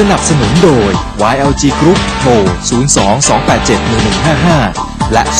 สนับสนุนโดย YLG Group โทร 02-287-1155 และ 02-677-5520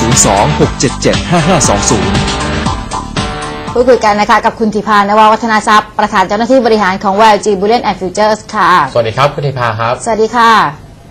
พูดคุยกันนะคะกับคุณธิพานววัฒนาทรัพย์ประธานเจ้าหน้าที่บริหารของ YG Bullion and Futures ค่ะ สวัสดีครับคุณธิพาครับ สวัสดีค่ะ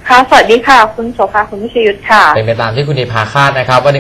ค่ะ สวัสดีค่ะ คุณโสภาคุณวิชยุทธค่ะ เป็นไปตามที่คุณธิพาคาดนะครับ ว่า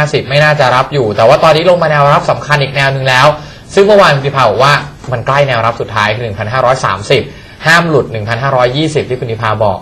1,550 ไม่น่าจะรับอยู่ แต่ว่าตอนนี้ลงมาแนวรับสำคัญอีกแนวหนึ่งแล้ว ซึ่งเมื่อวานคุณธิพาบอกว่ามันใกล้แนวรับสุดท้ายคือ1,530 ห้ามหลุด 1,520 ที่คุณธิพาบอก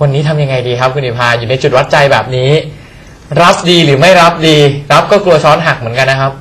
วันนี้ทำยังไงดีครับคุณธิพาอยู่ในจุดวัดใจแบบนี้ รับดีหรือไม่รับดี รับก็กลัวช้อนหักเหมือนกันนะครับ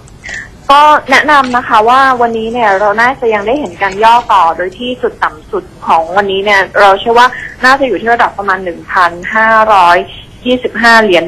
ก็แนะนำนะคะว่าวันนี้เนี่ยเราน่าจะยังได้เห็นการย่อต่อโดยที่จุดต่ำสุดของวันนี้เนี่ย เราเชื่อว่าน่าจะอยู่ที่ระดับประมาณ 1,525 เหรียญ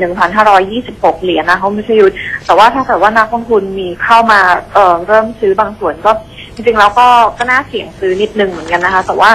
1,526 เหรียญนะคะไม่ใช่ยุทธแต่ว่าถ้าเกิดว่านักลงทุนมีเข้ามาเเริ่มซื้อบางส่วนก็ จริงๆแล้วก็ก็น่าเสี่ยงซื้อนิดนึงเหมือนกันนะคะ แต่ว่า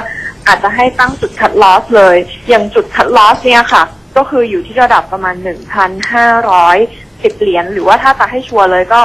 อาจจะให้ตั้งจุดคัดลอสเลย อย่างจุดคัดลอสเนี่ยค่ะ ก็คืออยู่ที่ระดับประมาณ1,510เหรียญหรือว่าถ้าจะให้ชัวร์เลยก็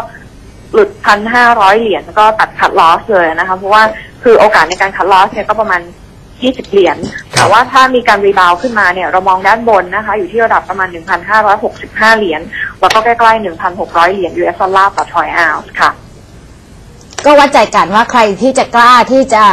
หลุดพันห้าร้อยเหรียญก็ตัดคัดลอสเลยนะคะ เพราะว่าคือโอกาสในการคัดลอสเนี่ยก็ประมาณยี่สิบเหรียญ แต่ว่าถ้ามีการรีบาวขึ้นมาเนี่ยเรามองด้านบนนะคะ อยู่ที่ระดับประมาณหนึ่งพันห้าร้อยหกสิบห้าเหรียญ แล้วก็ใกล้ๆหนึ่งพันหกร้อยเหรียญ US ดอลลาร์ต่อทรอยออนซ์ค่ะ ก็วัดใจกันว่าใครที่จะกล้าที่จะ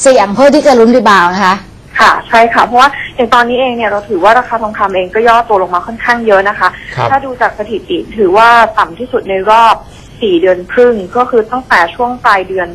เสี่ยงเพื่อที่จะลุ้นรีบาวด์นะคะ ค่ะใช่ค่ะ เพราะว่าอย่างตอนนี้เองเนี่ยเราถือว่าราคาทองคำเองก็ย่อตัวลงมาค่อนข้างเยอะนะคะ ครับ ถ้าดูจากสถิติถือว่าต่ำที่สุดในรอบสี่เดือนครึ่ง ก็คือตั้งแต่ช่วงปลายเดือน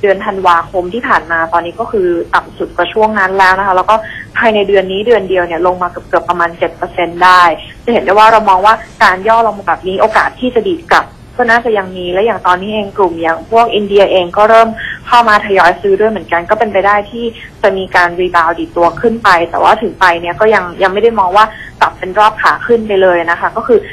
เดือนธันวาคมที่ผ่านมาตอนนี้ก็คือต่ำสุดกว่าช่วงนั้นแล้วนะคะ แล้วก็ภายในเดือนนี้เดือนเดียวเนี่ยลงมาเกือบเกือบๆประมาณเจ็ดเปอร์เซ็นได้ จะเห็นได้ว่าเรามองว่าการย่อลงมาแบบนี้โอกาสที่จะดีดกลับ ก็น่าจะยังมีและอย่างตอนนี้เองกลุ่มอย่างพวกอินเดียเองก็เริ่มเข้ามาทยอยซื้อด้วยเหมือนกันก็เป็นไปได้ที่จะมีการรีบาวดีตัวขึ้นไป แต่ว่าถึงไปเนี่ยก็ยังยังไม่ได้มองว่ากลับเป็นรอบขาขึ้นไปเลยนะคะ ก็คือ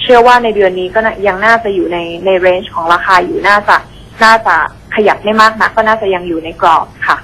เชื่อว่าในเดือนนี้ก็น่ายังน่าจะอยู่ในในเรนจ์ของราคาอยู่น่าจะน่าจะขยับไม่มากนักก็น่าจะยังอยู่ในกรอบค่ะ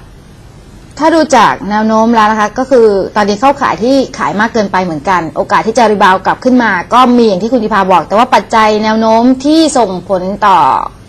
ถ้าดูจากแนวโน้มแล้วนะคะ ก็คือตอนนี้เข้าขายที่ขายมากเกินไปเหมือนกัน โอกาสที่จะรีบาวกลับขึ้นมา ก็มีอย่างที่คุณธิพาบอก แต่ว่าปัจจัยแนวโน้มที่ส่งผลต่อ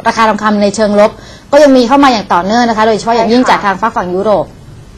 ราคาทองคำในเชิงลบ ก็ยังมีเข้ามาอย่างต่อเนื่องนะคะ โดยเฉพาะอย่างยิ่งจากทางฝั่งฝั่งยุโรป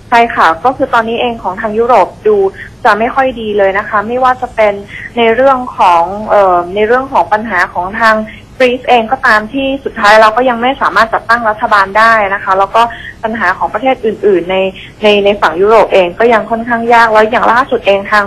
ใช่ค่ะ ก็คือตอนนี้เองของทางยุโรปดูจะไม่ค่อยดีเลยนะคะ ไม่ว่าจะเป็นในเรื่องของเอ่อในเรื่องของปัญหาของทางกรีซเองก็ตามที่สุดท้ายเราก็ยังไม่สามารถจัดตั้งรัฐบาลได้นะคะ แล้วก็ ปัญหาของประเทศอื่น ๆ ในในในฝั่งยุโรปเองก็ยังค่อนข้างยากแล้วอย่างล่าสุดเองทาง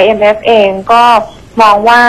IMF เองก็มองว่า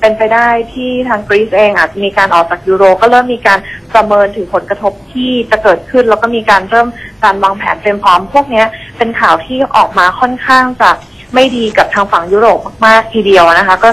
เป็นไปได้ที่ทางกรีซเองอาจจะมีการออกจากยูโร ก็เริ่มมีการประเมินถึงผลกระทบที่จะเกิดขึ้น แล้วก็มีการเริ่มการวางแผนเตรียมพร้อมพวกนี้เป็นข่าวที่ออกมาค่อนข้างจะไม่ดีกับทางฝั่งยุโรปมากๆทีเดียวนะคะ ก็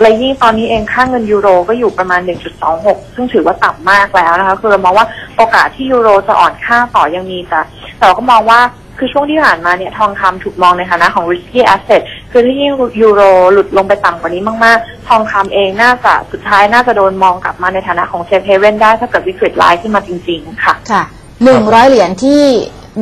และยิ่งตอนนี้เองค่าเงินยูโรก็อยู่ประมาณ 1.26 ซึ่งถือว่าต่ำมากแล้วนะคะ คือเรามองว่าโอกาสที่ยูโรจะอ่อนค่าต่อยังมีแต่แต่เราก็มองว่าคือช่วงที่ผ่านมาเนี่ยทองคำถูกมองในฐานะของ risky asset คือถ้ายิ่งยูโรหลุดลงไปต่ำกว่านี้มาก ๆ ทองคำเองน่าจะสุดท้ายน่าจะโดนมองกลับมาในฐานะของ safe haven ได้ถ้าเกิดวิกฤตร้ายขึ้นมาจริง ๆ ค่ะ ค่ะหนึ่งร้อยเหรียญที่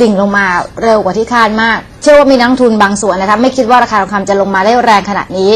ดิ่งลงมาเร็วกว่าที่คาดมาก เชื่อว่ามีนักทุนบางส่วนนะคะไม่คิดว่าราคาทองคำจะลงมาได้แรงขนาดนี้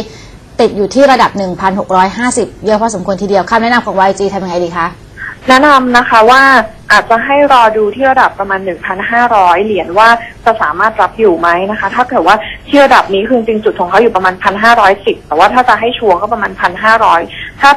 ติดอยู่ที่ระดับ 1,650 เยอะพอสมควรทีเดียวคำแนะนำของ YG ทำยังไงดีคะ แนะนำนะคะว่าอาจจะให้รอดูที่ระดับประมาณ 1,500 เหรียญว่าจะสามารถรับอยู่ไหมนะคะ ถ้าเกิดว่าที่ระดับนี้คือจริงจุดของเขาอยู่ประมาณ 1,510 แต่ว่าถ้าจะให้ชัวร์ก็ประมาณ 1,500 ถ้า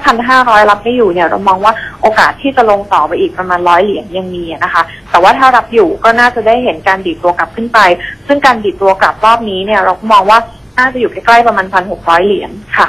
1,500 รับไม่อยู่เนี่ยเรามองว่าโอกาสที่จะลงต่อไปอีกประมาณ 100 เหรียญยังมีนะคะ แต่ว่าถ้ารับอยู่ก็น่าจะได้เห็นการดีดตัวกลับขึ้นไป ซึ่งการดีดตัวกลับรอบนี้เนี่ยเรามองว่า น่าจะอยู่ใกล้ๆประมาณ1,600เหรียญค่ะ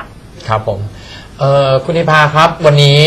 ครับผมเอ่อคุณธิพาครับ วันนี้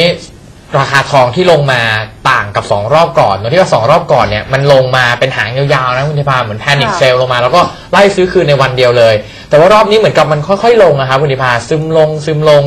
ราคาทองที่ลงมาต่างกับ2รอบก่อนตรงที่ว่า2รอบก่อนเนี่ยมันลงมาเป็นหางยาวๆนะคุณธิพาเหมือนแพนิคค่ะเซลลงมา แล้วก็ไล่ซื้อคืนในวันเดียวเลย แต่ว่ารอบนี้เหมือนกับมันค่อยๆลงนะครับคุณธิพาซึมลงซึมลง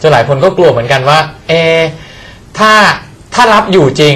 จนหลายคนก็กลัวเหมือนกันว่า เอะถ้าถ้ารับอยู่จริง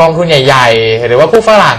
กองทุนใหญ่ ๆ หรือว่าผู้ฝรั่ง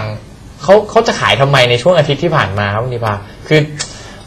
เขาเขาจะขายทำไมในช่วงอาทิตย์ที่ผ่านมาครับคุณธิพาคือ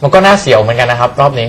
มันก็น่าเสียวเหมือนกันนะครับ รอบนี้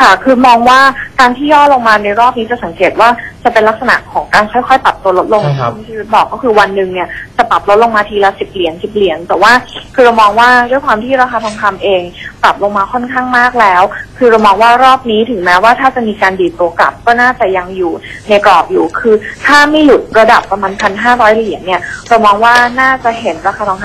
ค่ะ คือมองว่าการที่ย่อลงมาในรอบนี้จะสังเกตว่าจะเป็นลักษณะของการค่อยๆ ปรับตัวลดลงใช่ครับ ที่ชีวิตบอกก็คือวันหนึ่งเนี่ยจะปรับลดลงมาทีละสิบเหรียญสิบเหรียญแต่ว่าคือเรามองว่าด้วยความที่ราคาทองคำเอง ปรับลงมาค่อนข้างมากแล้ว คือเรามองว่ารอบนี้ถึงแม้ว่าถ้าจะมีการดีดตัวกลับก็น่าจะยังอยู่ในกรอบอยู่คือ ถ้าไม่หลุดระดับประมาณพันห้าร้อยเหรียญเนี่ยเรามองว่าน่าจะเห็นราคาทองค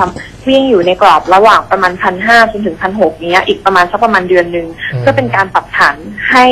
ำ วิ่งอยู่ในกรอบระหว่างประมาณพันห้าจนถึงพันหกเนี้ย อีกประมาณสักประมาณเดือนหนึ่งอืมเพื่อเป็นการปรับฐานให้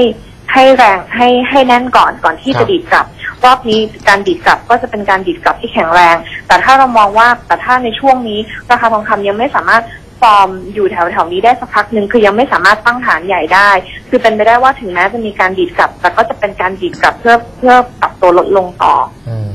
ให้แรงให้ให้แน่นก่อนก่อนที่ครับจะดีดกลับ รอบนี้การดีดกลับก็จะเป็นการดีดกลับที่แข็งแรง แต่ถ้าเรามองว่าแต่ถ้าในช่วงนี้ราคาทองคำยังไม่สามารถฟอร์มอยู่แถวแถวๆนี้ได้สักพักหนึ่งคือยังไม่สามารถตั้งฐานใหญ่ได้ คือเป็นไปได้ว่าถึงแม้จะมีการดีดกลับ แต่ก็จะเป็นการดีดกลับเพื่อเพื่อปรับตัวลดลงต่ออืม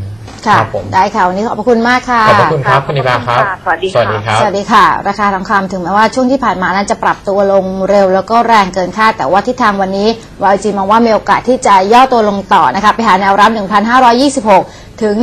ค่ะ ครับผม ได้ค่ะวันนี้ขอบพระคุณมากค่ะ ขอบพระคุณครับค่ะคุณนิพาครับขอบคุณค่ะสวัสดีค่ะสวัสดีครับ สวัสดีค่ะ ราคาทองคำถึงแม้ว่าช่วงที่ผ่านมานั้นจะปรับตัวลงเร็วแล้วก็แรงเกินคาดแต่ว่าทิศทางวันนี้ YG มองว่ามีโอกาสที่จะย่อตัวลงต่อนะคะไปหาแนวรับ 1,526 ถึง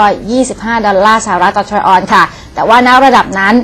1,525 ดอลลาร์สหรัฐต่อทรอยออนค่ะ แต่ว่าณระดับนั้น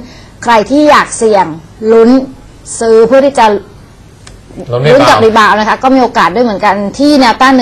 ใครที่อยากเสี่ยงลุ้นซื้อเพื่อที่จะลุ้นไม่ลุ้นเบากับรีบาวด์นะคะก็มีโอกาสด้วยเหมือนกันที่แนวต้าน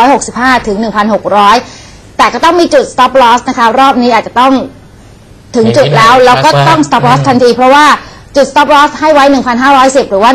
1,565 ถึง 1,600 แต่ก็ต้องมีจุด stop loss นะคะ รอบนี้อาจจะต้องถึงจุดแล้วมีที่ไหนแล้วก็มากๆต้อง stop loss อืมทันที เพราะว่าจุด stop loss ให้ไว้ 1,510 หรือว่า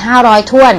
1,500ท้วน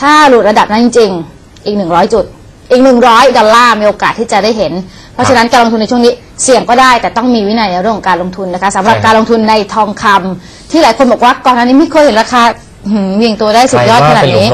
ถ้าหลุดระดับนั้นจริงๆ อีก 100 จุด อีก 100 ดอลลาร์มีโอกาสที่จะได้เห็น เพราะฉะนั้นการลงทุนในช่วงนี้เสี่ยงก็ได้ แต่ต้องมีวินัยในเรื่องของการลงทุนนะคะสำหรับใช่ครับการลงทุนในทองคำที่หลายคนบอกว่าก่อนหน้านี้ไม่เคยเห็นราคาหืมเหวี่ยงตัวได้สุดยอดขนาดเป็น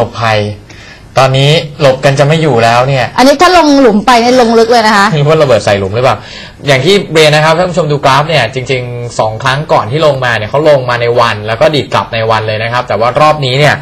ตอนนี้หลบกันจะไม่อยู่แล้วเนี่ยอันนี้ถ้าลงหลุมไปเนี่ยลงลึกเลยนะคะไม่รู้ว่าระเบิดใส่หลุมหรือเปล่า อย่างที่เบรนนะครับท่านผู้ชมดูกราฟเนี่ยจริงๆสองครั้งก่อนที่ลงมาเนี่ยเขาลงมาในวันแล้วก็ดีดกลับในวันเลยนะครับ แต่ว่ารอบนี้เนี่ย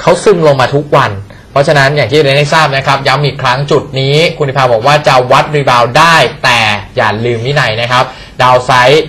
เขาซึมลงมาทุกวัน เพราะฉะนั้นอย่างที่เรนได้ทราบนะครับย้ำอีกครั้งจุดนี้ คุณนิพาบอกว่าจะวัดรีบาวด์ได้ แต่อย่าลืมวินัยนะครับ ดาวไซด์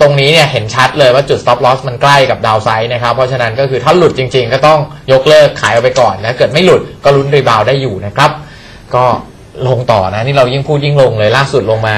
ตรงนี้เนี่ยเห็นชัดเลยว่าจุด stop loss มันใกล้กับดาวไซด์นะครับ เพราะฉะนั้นก็คือถ้าหลุดจริงๆ ก็ต้องยกเลิกขายออกไปก่อนนะเกิดไม่หลุดก็ลุ้นรีบาวได้อยู่นะครับ ก็ลงต่อนะนี่เรายิ่งพูดยิ่งลงเลยล่าสุดลงมา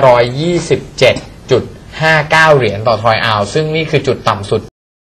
1,527.59 เหรียญต่อทรอยอาวซึ่งนี่คือจุดต่ำสุด